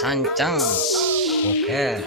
sancang. Oke.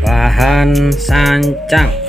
Bahan sancang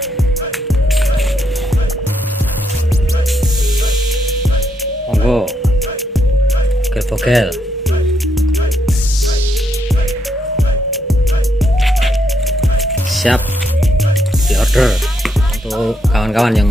gel-gel siap. Di order. Untuk kawan-kawan yang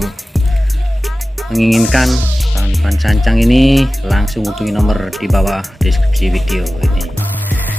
menginginkan bahan-bahan sancang ini langsung hubungi nomor di bawah deskripsi video ini.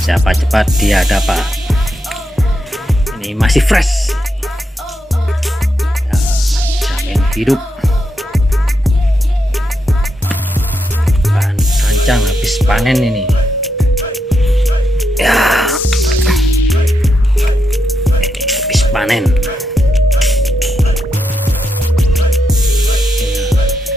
Siapa cepat dia dapat ini masih fresh. Ya, jamin hidup habis panen ini. Ya. Ini habis panen.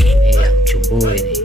Ini yang jumbo ini.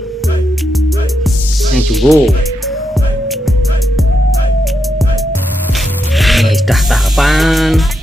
Yang jumbo. Ini sudah tahapan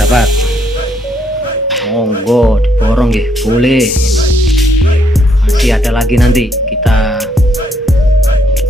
sahabat monggo diborong ya boleh. Masih ada lagi nanti kita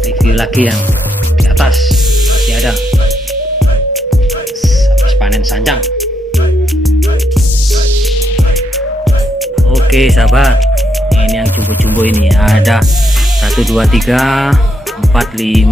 review lagi yang di atas. Masih ada. Habis panen sanjang. Oke sahabat ini yang jumbo-jumbo ini ada 1 2 3 4 5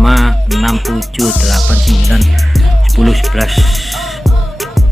6 7 8 9 10 11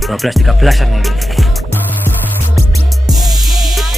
12 13an ini.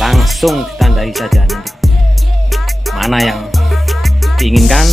Langsung ditandai saja nanti. Mana yang diinginkan?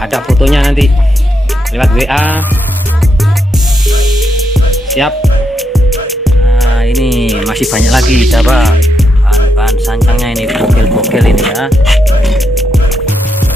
Ada fotonya nanti. Lewat WA siap. Nah ini masih banyak lagi coba. Bahan-bahan sancangnya ini bokil-bokil ini ya.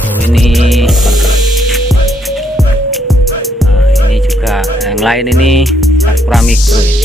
Oh, ini. Nah, ini juga yang lain ini sakura mikro ini.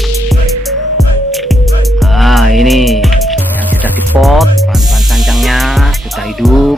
ah ini yang sudah dipot bahan-bahan sancangnya sudah hidup.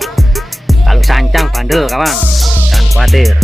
Kalau sancang bandel kawan. Jangan khawatir.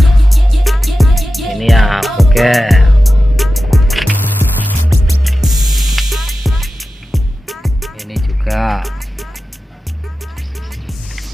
Ini ya oke. Ini juga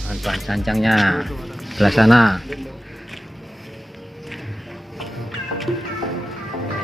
bahan-bahan sancangnya sebelah sana.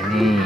Ini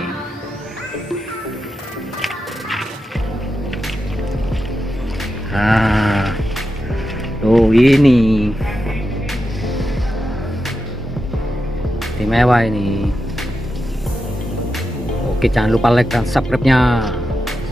ah. Tuh ini. Istimewa ini. Oke jangan lupa like dan subscribe nya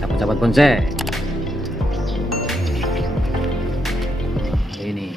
sahabat-sahabat bonsai ini.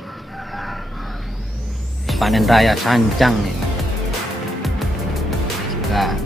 Panen raya sancang nih ini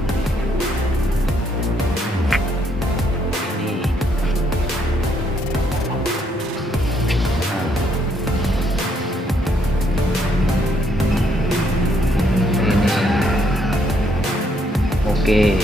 oke.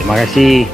Terima kasih.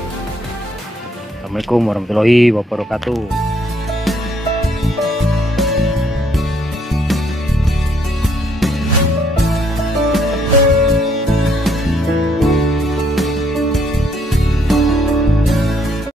Assalamualaikum warahmatullahi wabarakatuh